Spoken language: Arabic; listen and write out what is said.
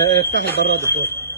آه، افتح البراد فوق